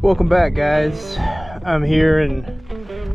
Welcome back guys. I'm here in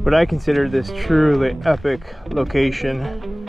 what I consider this truly epic location.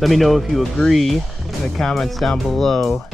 Let me know if you agree in the comments down below.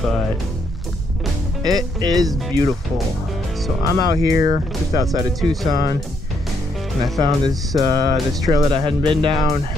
But it is beautiful. So I'm out here just outside of Tucson and I found this uh, this trail that I hadn't been down.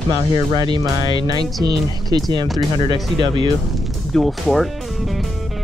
I'm out here riding my 19 KTM 300 XCW dual sport.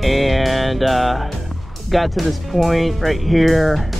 And uh, got to this point right here.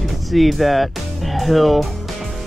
You can see that hill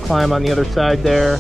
climb on the other side there.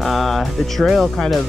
Uh, the trail kind of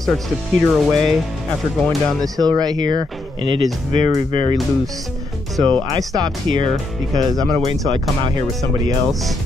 starts to peter away after going down this hill right here and it is very very loose so I stopped here because I'm gonna wait until I come out here with somebody else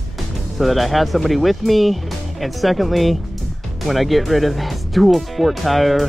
so that I have somebody with me and secondly when I get rid of this dual sport tire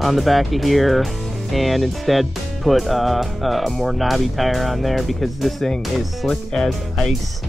on the back of here and instead put uh, a more knobby tire on there because this thing is slick as ice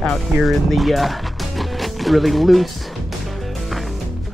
out here in the uh, really loose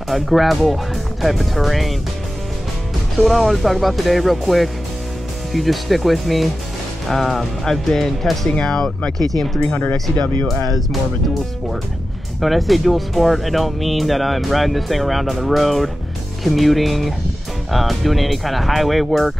uh, gravel type of terrain. So what I want to talk about today real quick, if you just stick with me, um, I've been testing out my KTM 300 XCW as more of a dual sport. And when I say dual sport, I don't mean that I'm riding this thing around on the road, commuting, um, doing any kind of highway work.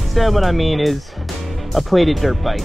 Instead, what I mean is a plated dirt bike.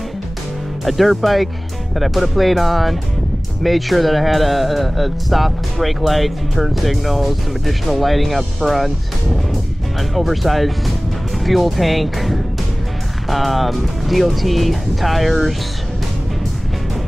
A dirt bike that I put a plate on, made sure that I had a, a, stop brake light, some turn signals, some additional lighting up front, an oversized fuel tank, um, DOT tires,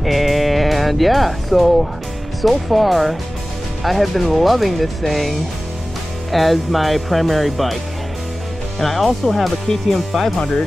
and yeah, so, so far, I have been loving this thing as my primary bike. And I also have a KTM 500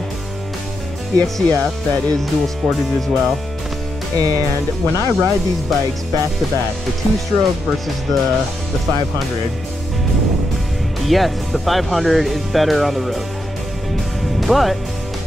EXCF that is dual sported as well. And when I ride these bikes back to back, the two stroke versus the, the 500, yes, the 500 is better on the road. But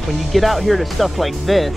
when you get out here to stuff like this,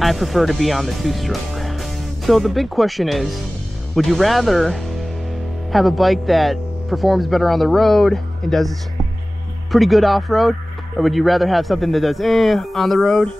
I prefer to be on the two stroke. So the big question is, would you rather have a bike that performs better on the road and does pretty good off-road or would you rather have something that does eh on the road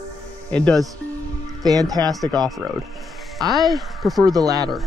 and does fantastic off-road i prefer the latter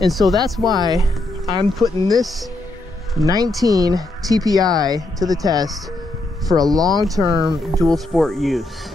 and so that's why i'm putting this 19 tpi to the test for a long-term dual sport use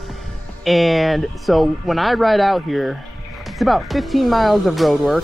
and so when i ride out here it's about 15 miles of road work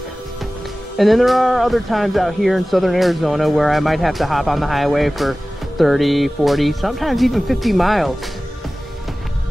and then there are other times out here in southern Arizona where I might have to hop on the highway for 30, 40, sometimes even 50 miles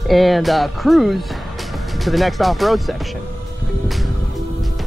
and uh, cruise to the next off-road section.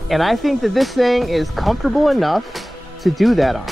And I think that this thing is comfortable enough to do that on.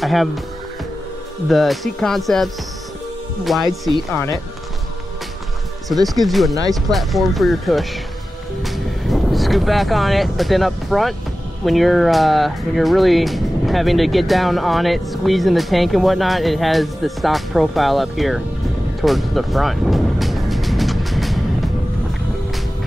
I have the Seat Concepts wide seat on it. So this gives you a nice platform for your tush. Scoot back on it, but then up front, when you're uh, when you're really having to get down on it, squeezing the tank and whatnot, it has the stock profile up here towards the front.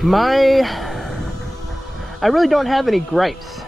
My, I really don't have any gripes,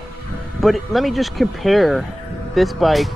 but let me just compare this bike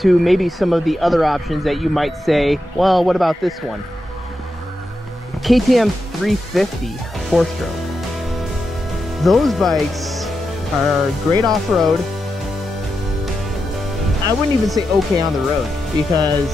to maybe some of the other options that you might say, well, what about this one? KTM 350 four stroke. Those bikes are great off-road. I wouldn't even say okay on the road because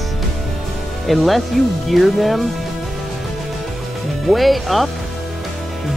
unless you gear them way up,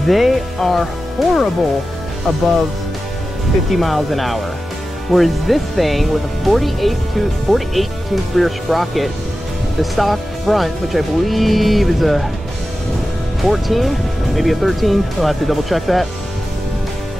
they are horrible above 50 miles an hour. Whereas this thing with a 48 tooth, 48 tooth rear sprocket, the stock front, which I believe is a 14, maybe a 13, I'll have to double check that.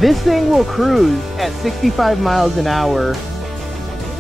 This thing will cruise at 65 miles an hour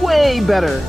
way better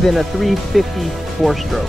than a 350 four stroke.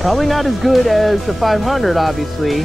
Probably not as good as the 500 obviously,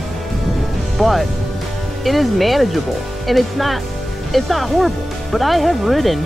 but it is manageable and it's not it's not horrible. But I have ridden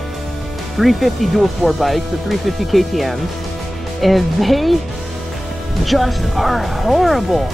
350 dual sport bikes, the 350 KTMs, and they just are horrible.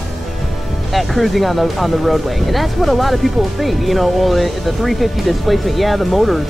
at cruising on the on the roadway. And that's what a lot of people think. You know, well, the 350 displacement, yeah, the motor's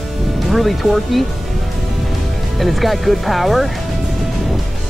really torquey and it's got good power.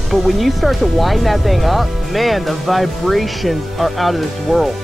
But when you start to wind that thing up, man, the vibrations are out of this world.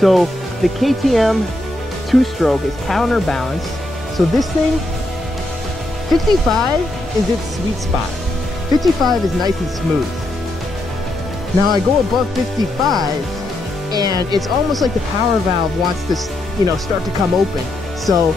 So the KTM two-stroke is counterbalanced. So this thing, 55 is its sweet spot. 55 is nice and smooth. Now I go above 55 and it's almost like the power valve wants to, you know, start to come open. So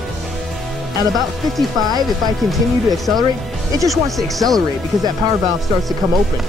at about 55, if I continue to accelerate, it just wants to accelerate because that power valve starts to come open.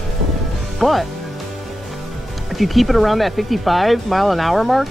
But if you keep it around that 55 mile an hour mark,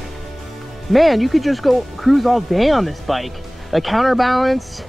man, you could just go cruise all day on this bike. The counterbalance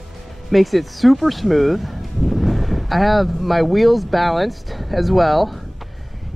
makes it super smooth. I have my wheels balanced as well.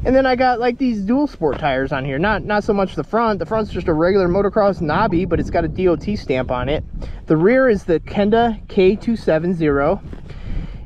And then I got like these dual sport tires on here. Not not so much the front. The front's just a regular motocross knobby, but it's got a DOT stamp on it. The rear is the Kenda K270.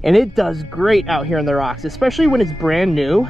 And it does great out here in the rocks, especially when it's brand new.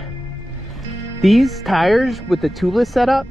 These tires with the tubeless setup,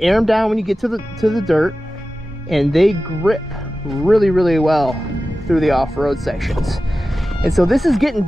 air them down when you get to the to the dirt, and they grip really, really well through the off-road sections. And so this is getting,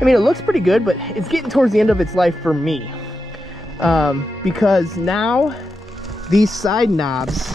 I mean, it looks pretty good, but it's getting towards the end of its life for me. Um, because now these side knobs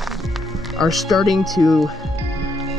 are starting to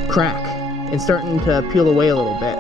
crack and starting to peel away a little bit.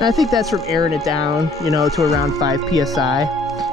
And I think that's from airing it down, you know, to around 5 PSI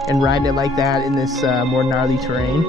and riding it like that in this uh, more gnarly terrain.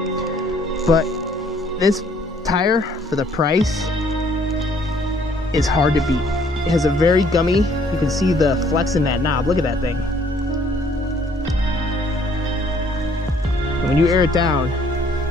But this tire, for the price, is hard to beat. It has a very gummy, you can see the flex in that knob. Look at that thing. And when you air it down,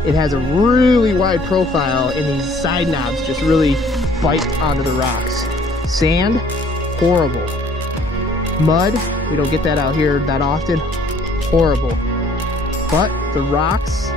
it has a really wide profile and these side knobs just really bite onto the rocks. Sand, horrible. Mud, we don't get that out here that often, horrible. But the rocks,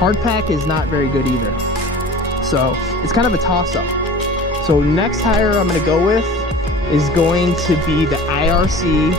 hard pack is not very good either. So it's kind of a toss up. So next tire I'm gonna go with is going to be the IRC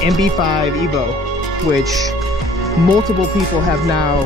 MB5 Evo, which multiple people have now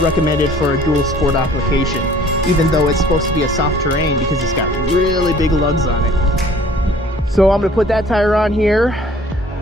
recommended for a dual sport application, even though it's supposed to be a soft terrain because it's got really big lugs on it. So I'm gonna put that tire on here.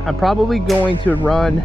I'm probably going to run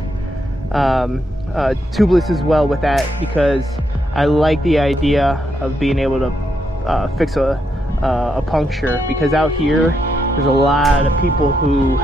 um, uh, tubeless as well with that because I like the idea of being able to uh, fix a, uh, a puncture because out here there's a lot of people who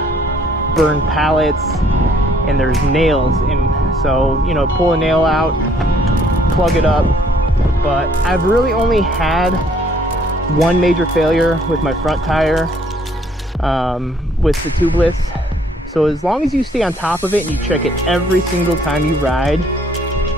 burn pallets and there's nails and so you know pull a nail out plug it up. But I've really only had one major failure with my front tire um, with the tubeless so as long as you stay on top of it and you check it every single time you ride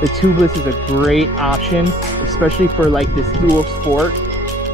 the tubeless is a great option especially for like this dual sport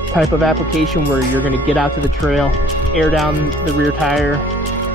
type of application where you're going to get out to the trail air down the rear tire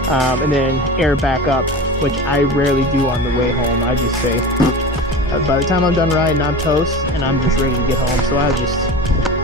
um, and then air back up which I rarely do on the way home. I just say, uh, by the time I'm done riding, I'm toast and I'm just ready to get home. So I just,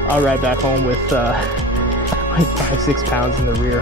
I'll ride back home with uh, like five, six pounds in the rear.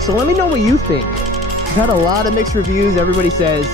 So let me know what you think. I've had a lot of mixed reviews. Everybody says,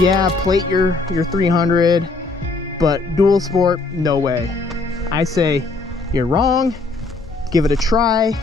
yeah, plate your, your 300, but dual sport, no way. I say, you're wrong. Give it a try.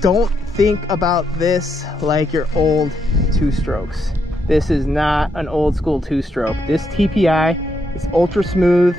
Don't think about this like your old two strokes. This is not an old school two stroke. This TPI is ultra smooth.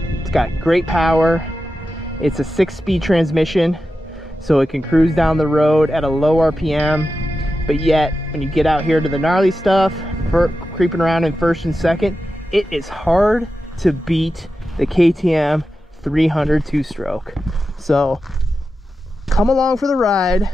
It's got great power. It's a six speed transmission, so it can cruise down the road at a low RPM. But yet, when you get out here to the gnarly stuff, creeping around in first and second, it is hard to beat the KTM 300 two stroke. So come along for the ride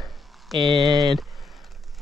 and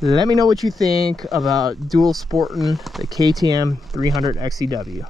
let me know what you think about dual sporting the KTM 300 XCW.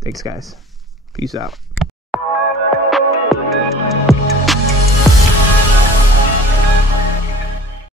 Thanks guys. Peace out.